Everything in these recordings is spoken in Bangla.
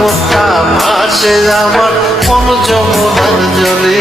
মুক্তা ভাসে আমার মন যমুনার জলে।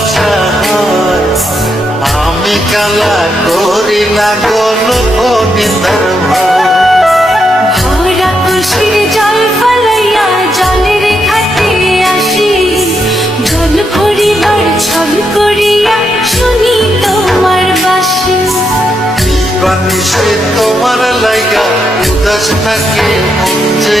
বানিসে তোমার লাইগা, উদাস থাকে মঞ্চে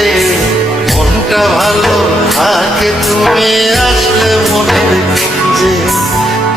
মনটা ভালো থাকে, তুমি আসলে মনের কিঞ্জে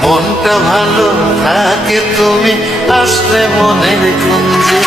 মনটা ভালো থাকে, তুমি আসলে মনের কুঞ্জে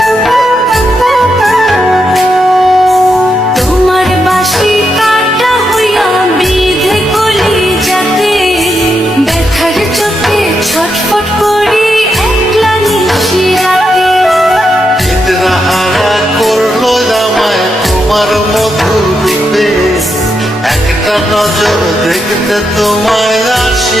নজর দেখতে তোমায় আসি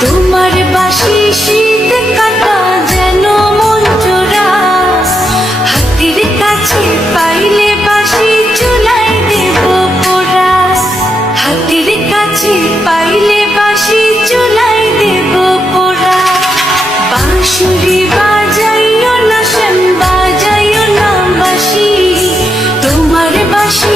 তোমার বাসি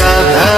রাধা